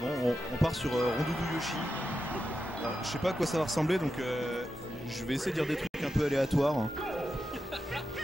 Bon, on, part sur euh, Rondoudou Yoshi. Alors, je sais pas à quoi ça va ressembler, donc euh, je vais essayer de dire des trucs un peu aléatoires.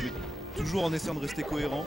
Mais toujours en essayant de rester cohérent.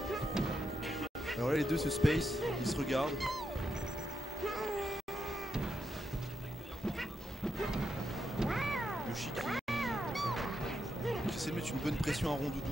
Alors là, les deux se space, ils se regardent. Yoshi qui... qui essaie de mettre une bonne pression à Rondoudou.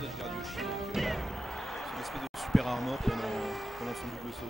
Garde Yoshi, donc euh, une espèce de super armor pendant, son double saut.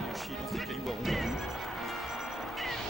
Yoshi lance des cailloux à Rondoudou.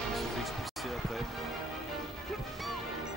Il se fait expulser après.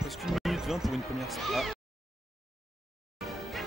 Presque une minute 20 pour une première... Ah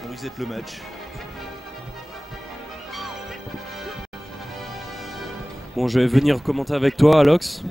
On reset le match. Bon, je vais venir commenter avec toi, Alox.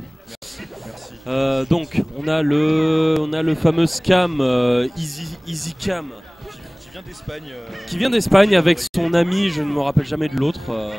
Merci. Euh, donc, on a le, on a le fameux scam euh, Easy, Easy Cam Qui, qui vient d'Espagne. euh, qui vient d'Espagne avec son ami, je ne me rappelle jamais de l'autre, euh,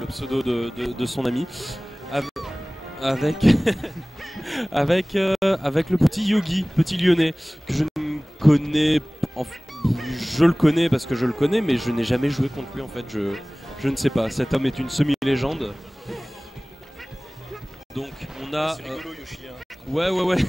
le pseudo de, de- de son ami, Av- avec, avec, avec le petit Yogi, petit lyonnais, que je ne connais, en- je le connais parce que je le connais, mais je n'ai jamais joué contre lui en fait, je, je ne sais pas. Cet homme est une semi-légende. Donc on a, C'est euh, rigolo Yoshi. Hein. ouais ouais ouais.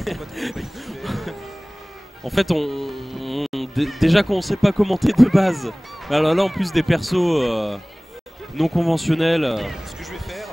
En fait, on, on- dé- déjà qu'on sait pas commenter de base. Alors là, en plus des persos euh, non conventionnels. euh, Ce que je vais faire,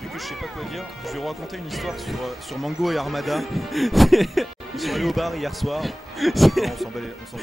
vu que je sais pas quoi dire, je vais vous raconter une histoire sur, euh, sur Mango et Armada. Ils sont allés au bar hier soir. Non, on s'en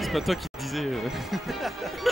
c'est pas toi qui te disais. euh.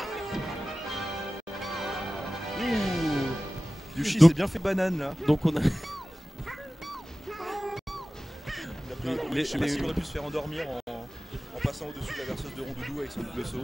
Yoshi Donc- s'est bien fait banane là. Donc on a. Il a pris un gros Les- je sais pas les- s'il aurait pu se faire endormir en, en passant au-dessus de la verseuse de Rondoudou avec son double saut.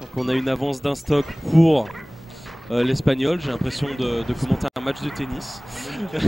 Donc on a une avance d'un stock pour euh, l'espagnol. J'ai l'impression de, de commenter un match de tennis. Mais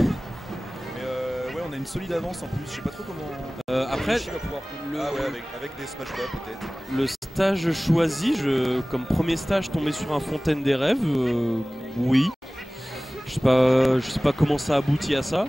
euh, ouais, on a une solide avance en plus. Je sais pas trop comment. Euh, après, va pouvoir. le- Ah ouais, avec, avec des smash peut-être. le stage choisi, je, comme premier stage, tombé sur un Fontaine des rêves. euh, oui. Je sais pas, je sais pas comment ça aboutit à ça.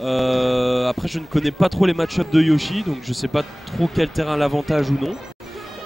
Euh, après, je ne connais pas trop les match-ups de Yoshi, donc je sais pas trop quel terrain l'avantage ou non.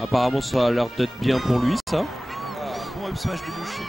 Apparemment, ça a l'air d'être bien pour lui, ça. Ah, bon up smash de Yoshi.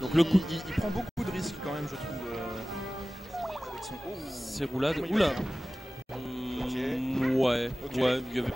Donc le coup, il, il- il prend beaucoup de risques quand même, je trouve. euh, avec son. Oh, c'est roulade. comment il Oula. Hmm, ouais, ouais. il y avait-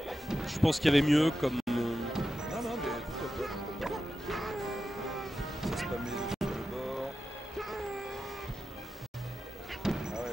je pense qu'il y avait mieux comme.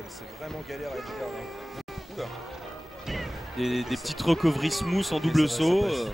C'est vraiment galère à être garde. hein. Oula. des, des petites recoveries smooth en double ça saut. ça.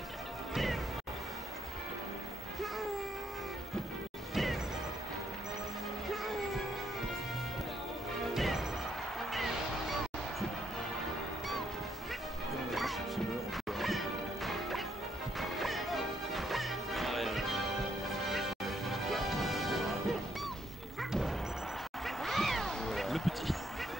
Le petit.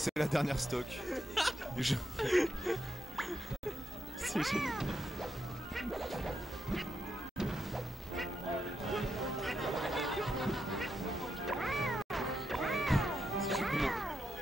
C'est la dernière stock. Je- C'est génial.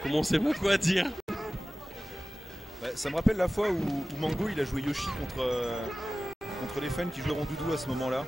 Comment- on sait pas quoi dire Bah, ça me rappelle la fois où, où Mango il a joué Yoshi contre, euh, contre les fans qui jouaient en doudou à ce moment-là.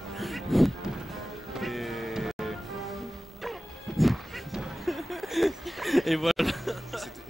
Et, Et voilà.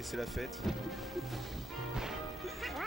Et c'est la fête.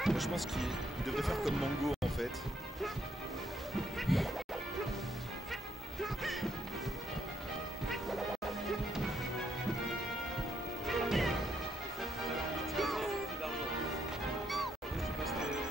Moi, je pense qu'il il devrait faire comme Mango en fait.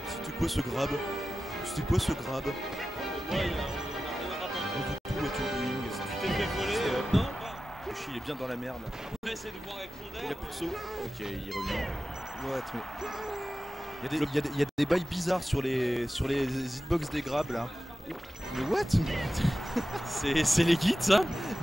C'était quoi ce grab C'était quoi ce grab Yoshi il est bien dans la merde. Après, essayer de voir avec Il a Rondel. plus de saut. Ok, il revient. What mais. Il y, a des, Le- il y a des- il y a des bails bizarres sur les, sur les hitbox des grabs là. Mais what? C'est c'est les guides, ça?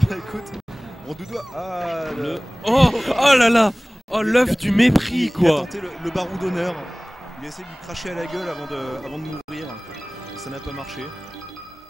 Bah écoute, on doudou. Ah, le. Le... Oh, oh là là Oh, l'œuf du mépris, Il a quoi tenté le, le barou d'honneur. Il a essayé de lui cracher à la gueule avant de, avant de mourir. Ça n'a pas marché.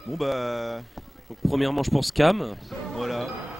Bon bah Donc, première manche pour Scam.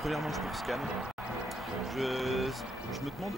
Première manche pour Scam. Je, je me demande.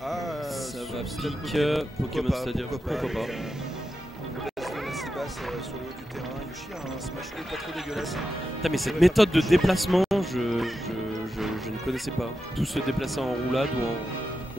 Ah, Ça va pique, Pokémon, Pokémon pourquoi pas, Stadium. Pourquoi pas, Pourquoi pas. euh, assez basse euh, sur le haut du terrain. Yoshi a un smash pas trop dégueulasse. Putain, mais cette méthode de déplacement, je, je, je, je ne connaissais pas. Tout se déplacer en roulade ou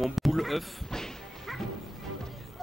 en, ou en boule œuf.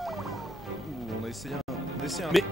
Ouh, on a essayé un. On a essayé un. Mais-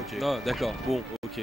Ok. Ah, d'accord, bon, ok.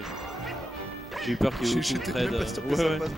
J'ai eu peur qu'il y ait J'ai- aucune J'étais trade. même pas sûr que Ouais, ça ouais. passe.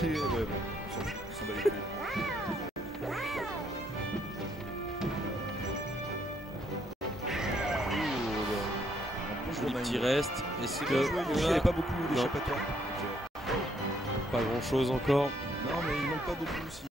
J'ai. Ouais, bon, on s'en bat les couilles. Petit reste. Est-ce que. il n'y avait pas beaucoup d'échappatoires. Pas grand chose encore. Non, mais il manque pas beaucoup. si-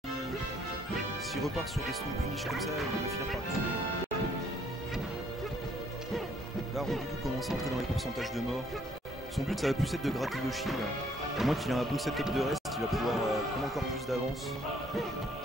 S'il repart sur des strong punish comme ça, il va finir par tuer. Là, Rondoudou commence à entrer dans les pourcentages de mort. Son but, ça va plus être de gratter Yoshi. Là. À moins qu'il ait un bon setup de reste, il va pouvoir euh, prendre encore plus d'avance.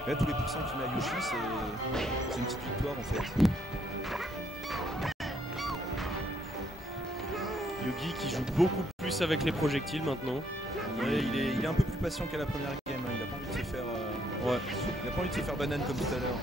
Mais Là, tous les pourcents qu'il met à Yoshi, c'est une petite victoire en fait. Yogi qui joue beaucoup plus avec les projectiles maintenant. Ouais, il, est, il est un peu plus patient qu'à la première game. hein. Il a pas envie de se faire. euh, Ouais. Il a pas envie de se faire banane comme tout à l'heure.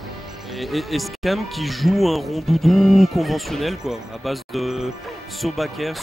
Et, et, et Scam qui joue un rondoudou conventionnel quoi, à base de saut back air,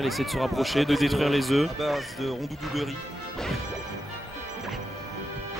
il essaie de se rapprocher, de détruire les œufs. À base de rondoudou de riz.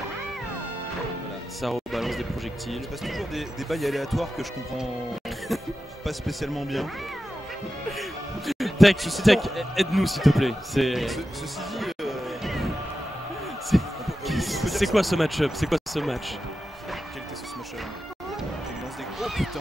Voilà, ça rebalance des projectiles. Il se passe toujours des, des bails aléatoires que je comprends pas spécialement bien. Tech, Tech, aide-nous s'il te plaît. C'est Ce- ceci dit, euh, C'est- quoi ce match-up? C'est quoi ce match? Quel était ce smash up Il lance des. Oh putain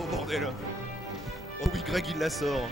Oh bordel Oh oui, Greg il la sort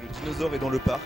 le dinosaure est dans le parc.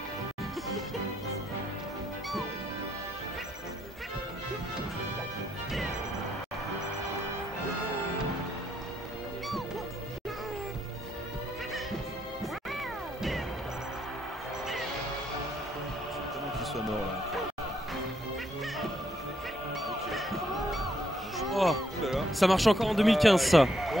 Ça marche encore en 2015 ça. Oh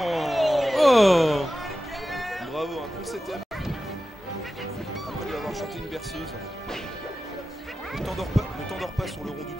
Oh Bravo, un cool setup. Après lui avoir chanté une berceuse. Ne t'endors pas, ne t'endors pas sur le rond du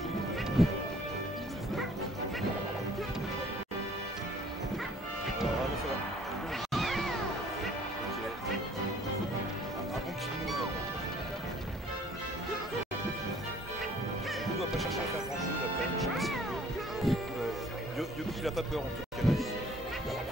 Ouais. Yo- Yogi il a pas peur en tout cas. Il,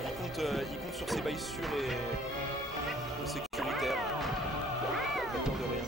il compte, euh, il compte sur ses bails sûrs et, et sécuritaires. Pas peur de rien.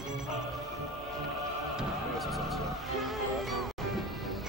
Il va s'en sortir.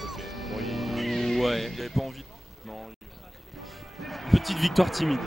Ok. Bon, il, Ouais, il avait pas envie. Non, il- petite victoire timide.